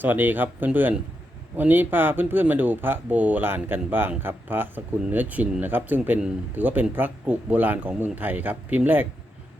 สวัสดีครับเพื่อนๆ วันนี้พาเพื่อนๆมาดูพระโบราณกันบ้างครับ พระสกุลเนื้อชินนะครับ ซึ่งเป็นถือว่าเป็นพระกรุโบราณของเมืองไทยครับ พิมพ์แรก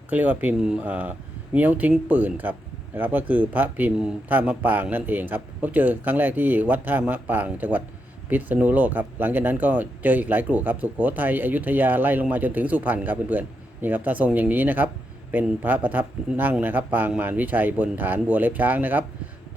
เขาเรียกว่าพิมพ์เอ่อเงี้ยวทิ้งปืนครับนะครับ ก็คือพระพิมพ์ท่ามะปางนั่นเองครับพบเจอครั้งแรกที่วัดท่ามะปางจังหวัดพิษณุโลกครับหลังจากนั้นก็เจออีกหลายกลุ่ครับสุโขทัยอยุธยาไล่ลงมาจนถึงสุพรรณครับเพื่อนๆนี่ครับถ้าทรงอย่างนี้นะครับเป็นพระประทับนั่งนะครับ ปางมารวิชัยบนฐานบัวเล็บช้างนะครับ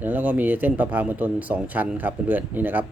แล้วก็มีเส้นประพามณฑลสองชั้นครับเพื่อนๆนี่นะครับ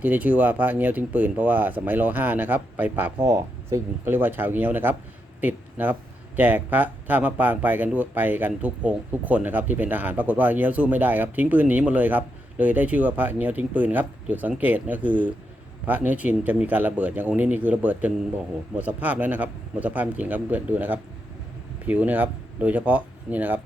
ที่ได้ชื่อว่าพระเงี้ยวทิ้งปืนเพราะว่าสมัยรห้านะครับไปป่าบพ่อ ซึ่งก็เรียกว่าชาวเงี้ยวนะครับ ติดนะครับแจกพระท่ามะปางไปกันด้วยไปกันทุกองทุกคนนะครับที่เป็นทหารปรากฏว่าเงี้ยวสู้ไม่ได้ครับทิ้งปืนหนีหมดเลยครับเลยได้ชื่อว่าพระเงี้ยวทิ้งปืนครับจุดสังเกตก็คือพระเนื้อชินจะมีการระเบิดอย่างองค์นี้นี่คือระเบิดจนโอ้โหหมดสภาพแล้วนะครับหมดสภาพจริงครับเพื่อนดูนะครับ ผิวนะครับโดยเฉพาะนี่นะครับ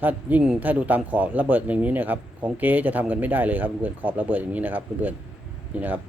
ถ้ายิ่งถ้าดูตามขอบระเบิดอย่างนี้เนี่ยครับ ของเก๊จะทำกันไม่ได้เลยครับเพื่อนขอบระเบิดอย่างนี้นะครับเพื่อนๆนี่นะครับ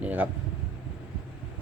นี่นะครับ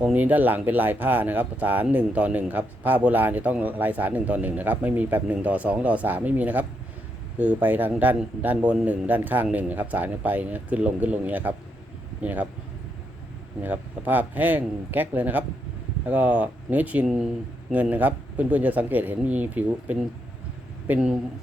องค์นี้ด้านหลังเป็นลายผ้านะครับ สารหนึ่งต่อหนึ่งครับผ้าโบราณจะต้องลายสารหนึ่งต่อหนึ่งนะครับ ไม่มีแบบหนึ่งต่อสองต่อสามไม่มีนะครับ คือไปทางด้านด้านบนหนึ่งด้านข้างหนึ่งนะครับ สารกันไปเนี่ยขึ้นลงขึ้นลงเนี้ยครับนี่นะครับนี่ครับสภาพแห้งแก๊กเลยนะครับ แล้วก็เนื้อชินเงินนะครับ เพื่อนๆจะสังเกตเห็นมีผิวเป็น เป็น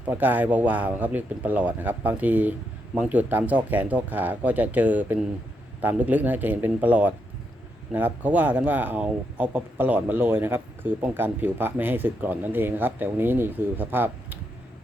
ประกายวาวๆครับเรียกเป็นประหลอดนะครับ บางทีบางจุดตามซอกแขนซอกขาก็จะเจอเป็นตามลึกๆนะจะเห็นเป็นประหลอดนะครับเขาว่ากันว่าเอาเอาประหลอดมาโรยนะครับ คือป้องกันผิวพระไม่ให้สึกก่อนนั่นเองนะครับ แต่วันนี้นี่คือสภาพ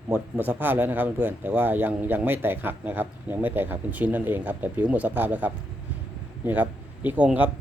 หมดหมดสภาพแล้วนะครับเพื่อนๆแต่ว่ายังยังไม่แตกหักนะครับ ยังไม่แตกหักเป็นชิ้นนั่นเองครับแต่ผิวหมดสภาพแล้วครับนี่ครับอีกองค์ครับ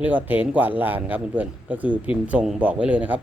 เรียกว่าเถนกวาดลานครับเพื่อนๆก็คือพิมพ์ทรงบอกไว้เลยนะครับ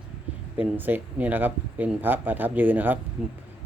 เป็นเซเนี่ยนะครับ เป็นพระประทับยืนนะครับ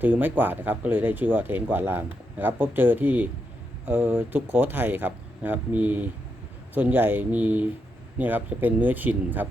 ถือไม้กวาดนะครับ ก็เลยได้ชื่อว่าเถนกวาดลานนะครับ พบเจอที่เอ่อทุกโขทัยครับนะครับ มีส่วนใหญ่มีเนี่ยครับจะเป็นเนื้อชินครับ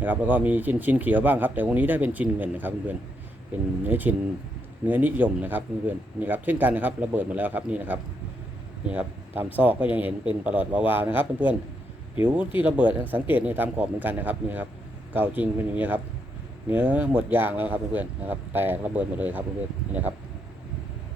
นะครับ แล้วก็มีชินชินเขียวบ้างครับ แต่วันนี้ได้เป็นชินเงินนะครับเพื่อนๆเป็นเนื้อชินเนื้อนิยมนะครับเพื่อนๆนี่ครับเช่นกันนะครับระเบิดหมดแล้วครับนี่นะครับนี่ครับตามซอกก็ยังเห็นเป็นประหลอดวาวๆนะครับเพื่อนๆผิวที่ระเบิดสังเกตนี่ตามขอบเหมือนกันนะครับนี่ครับเก่าจริงเป็นอย่างนี้ครับ เนื้อหมดยางแล้วครับเพื่อนๆนะครับ แตกระเบิดหมดเลยครับเพื่อนๆนี่นะครับ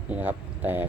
นี่นะครับ แตก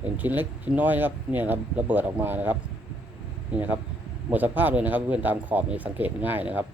เป็นชิ้นเล็กชิ้นน้อยครับเนี่ยครับระเบิดออกมานะครับ นี่นะครับ หมดสภาพเลยนะครับ เพื่อนๆตามขอบนี่สังเกตง่ายนะครับ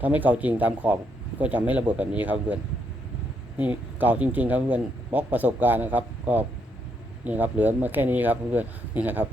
ถ้าไม่เก่าจริงตามขอบก็จะไม่ระเบิดแบบนี้ครับเพื่อนนี่เก่าจริง ๆ ครับเพื่อนบล็อกประสบการณ์นะครับ ก็นี่ครับเหลือมาแค่นี้ครับเพื่อนนี่นะครับ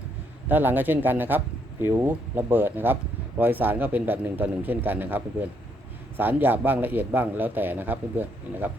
ด้านหลังก็เช่นกันนะครับ ผิวระเบิดนะครับรอยสารก็เป็นแบบหนึ่งต่อหนึ่งเช่นกันนะครับเพื่อนๆ สารหยาบบ้างละเอียดบ้างแล้วแต่นะครับเพื่อนๆนี่นะครับ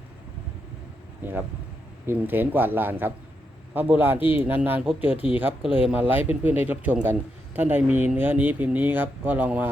นี่ครับพิมพ์เถนกวาดลานครับพระโบราณที่นานๆ พบเจอทีครับก็เลยมาไลฟ์เพื่อนๆได้รับชมกัน ท่านใดมีเนื้อนี้พิมพ์นี้ครับก็ลองมา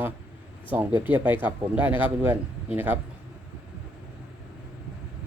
ส่องเปรียบเทียบไปกับผมได้นะครับเพื่อนๆนี่นะครับ